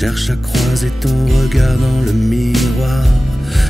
cherche à croiser ton regard dans le miroir,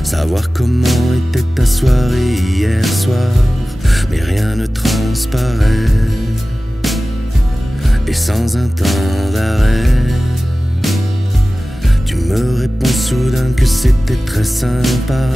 savoir comment était ta soirée hier soir, mais rien ne transparaît. Et sans un temps d'arrêt, tu me réponds soudain que c'était très sympa,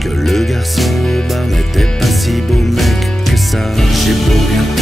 que le garçon au bar n'était pas si beau mec que ça. J'ai beau bien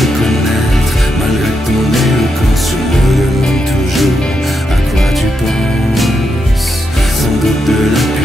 de la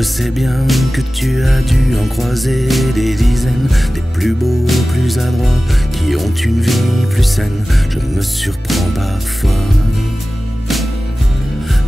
Je sais bien que tu as dû en croiser des dizaines, des plus beaux, plus adroits, qui ont une vie plus saine. Je me surprends parfois,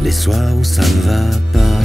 les soirs où ça ne va pas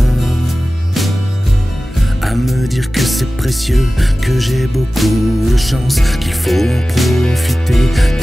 à me dire que c'est précieux, que j'ai beaucoup de chance, qu'il faut en profiter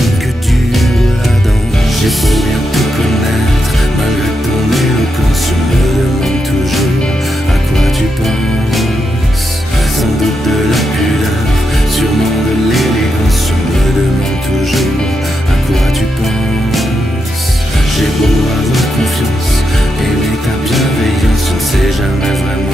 confiance, aimer ta bienveillance, je ne sais jamais vraiment